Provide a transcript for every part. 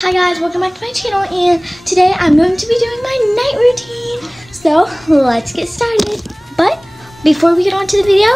Hi guys, welcome back to my channel and today I'm going to be doing my night routine. So let's get started. But before we get on to the video,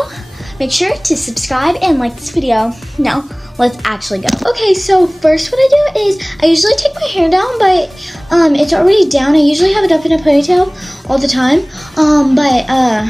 make sure to subscribe and like this video. Now let's actually go. Okay, so first what I do is I usually take my hair down, but um, it's already down. I usually have it up in a ponytail all the time. Um, but uh,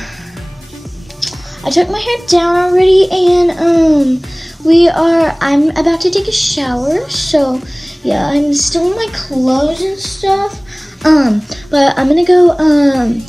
I took my hair down already and um, we are, I'm about to take a shower. So yeah, I'm still in my clothes and stuff. Um, but I'm gonna go um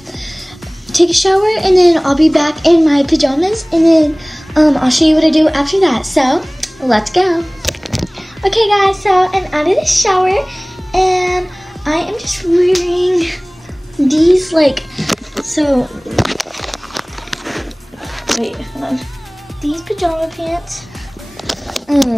take a shower and then I'll be back in my pajamas and then um I'll show you what I do after that. So let's go. Okay guys, so I'm out of the shower and I am just wearing these like so wait, hold on. These pajama pants. Um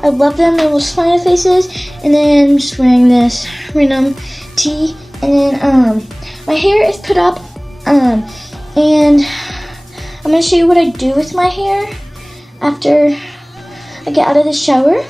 I love them. They're little smiley faces. And then I'm just wearing this random tee. And then um, my hair is put up. Um, and I'm going to show you what I do with my hair after I get out of the shower.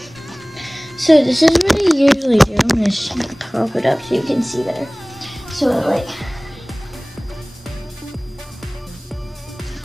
So this is what I usually do. I'm going to pop it up so you can see better. So like,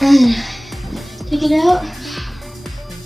take it out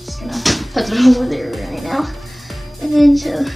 Just gonna put it over there now. And then to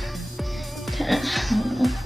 kind of,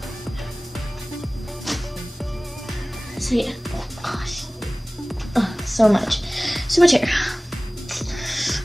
So yeah, oh gosh, oh, so much, so much hair.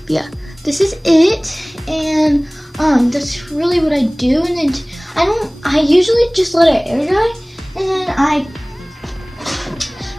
But yeah, this is it, and um, that's really what I do. And then I don't, I usually just let it air dry, and then I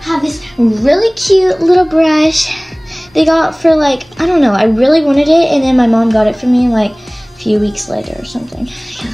have this really cute little brush they got for like, I don't know, I really wanted it. And then my mom got it for me like few weeks later or something. Yeah.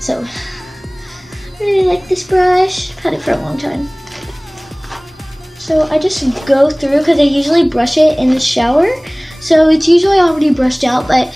So, I really like this brush. I've had it for a long time. So I just go through because I usually brush it in the shower. So it's usually already brushed out, but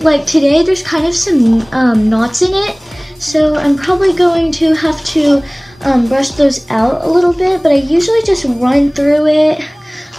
like today there's kind of some um, knots in it. So I'm probably going to have to um, brush those out a little bit, but I usually just run through it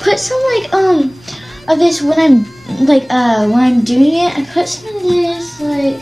put some like um of this when I'm like uh when I'm doing it. I put some of this like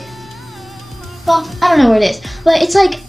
well I don't know what it is, but it's like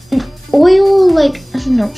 oil like I don't know.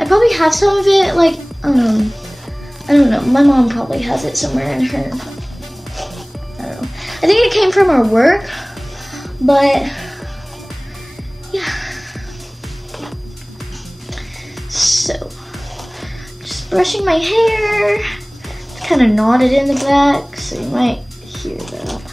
I probably have some of it like um I don't know. My mom probably has it somewhere in her. I don't know. I think it came from our work, but yeah. So just brushing my hair. Kind of knotted in the back, so you might hear that.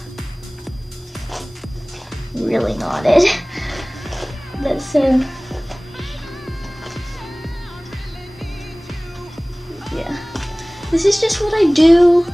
Really knotted. That's so. yeah. This is just what I do.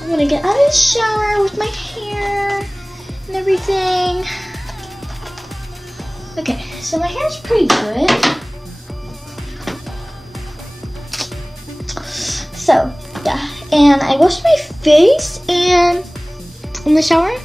I'm gonna get out of the shower with my hair and everything. Okay, so my hair's pretty good. So, yeah. And I washed my face and in the shower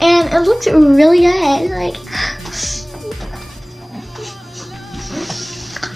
and it looks really good. Like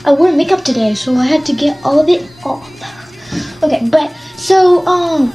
I wore makeup today, so I had to get all of it off. Okay, but so um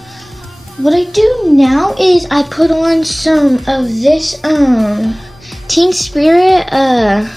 what I do now is I put on some of this um Teen Spirit uh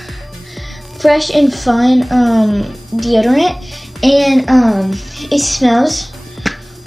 fresh and fun um deodorant and um, it smells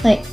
like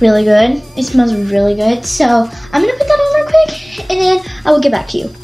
really good. It smells really good. So I'm gonna put that on real quick and then I will get back to you.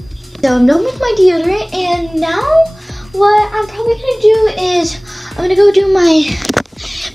So I'm done with my deodorant and now what I'm probably gonna do is I'm gonna go do my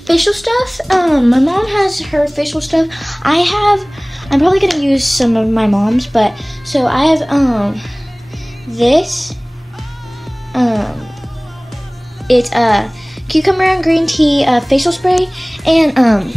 facial stuff. Um, my mom has her facial stuff. I have, I'm probably gonna use some of my mom's, but so I have um this. Um, it's a uh, cucumber and green tea uh, facial spray. And um,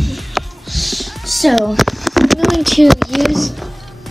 so I'm going to use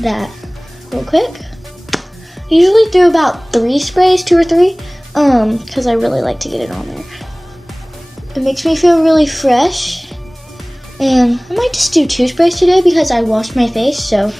that real quick. I usually do about three sprays, two or three, um, because I really like to get it on there. It makes me feel really fresh. And I might just do two sprays today because I washed my face, so.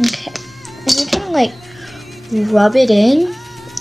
Okay. And you kind of like rub it in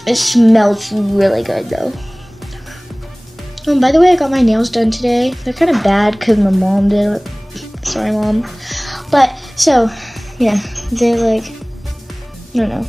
it smells really good though. Oh, by the way, I got my nails done today. They're kind of bad because my mom did it. Sorry, mom. But So, yeah, they like, I don't know.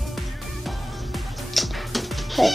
Okay.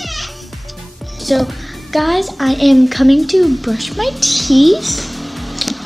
So, guys, I am coming to brush my teeth.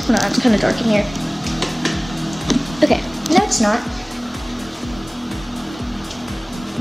Hold on, it's kind of dark in here. Okay, no, it's not.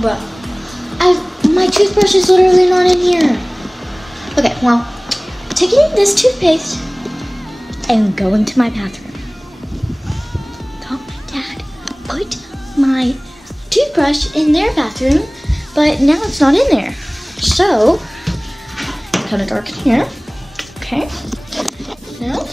But I, my toothbrush is literally not in here. Okay, well, taking this toothpaste and going to my bathroom. Thought my dad put my toothbrush in their bathroom, but now it's not in there. So, kind of dark in here. Okay. Now,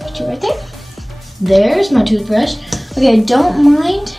put you right there. There's my toothbrush. Okay, don't mind.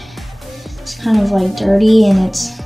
It's kind of like dirty and it's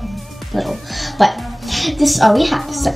little, but this is all we have. So.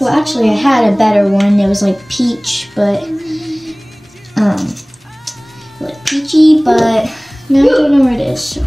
Well, actually, I had a better one. It was like peach, but um, like peachy, but now I don't know where it is. So.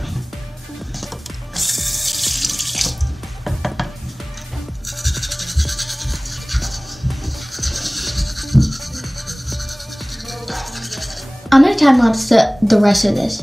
I'm gonna time lapse the, the rest of this.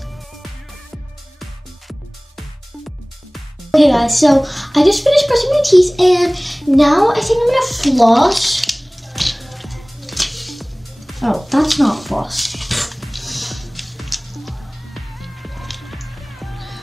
Okay guys, so I just finished brushing my teeth and now I think I'm gonna floss. Oh, that's not floss.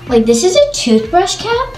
Like this is a toothbrush cap.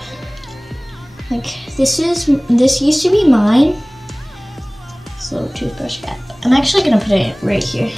Like this is, this used to be mine. So toothbrush cap. I'm actually gonna put it right here.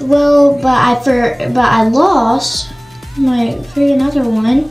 Well, but I for but I lost my for another one.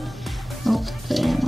Oh, put it in.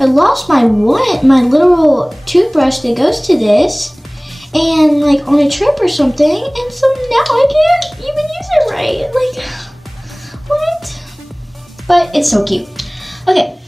I lost my one my little toothbrush that goes to this, and like on a trip or something, and so now I can't even use it right. Like what? But it's so cute. Okay,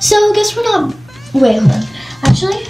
so I guess we're not. Wait, hold on. Actually,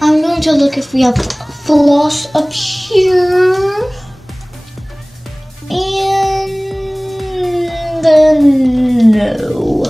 I'm going to look if we have floss up here. And no,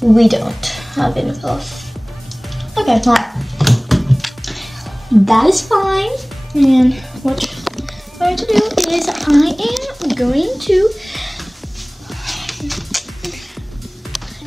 we don't have enough. Okay, well, that is fine. And what I'm going to do is I am going to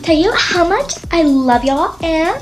tell you how much I love y'all and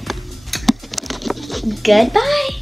goodbye.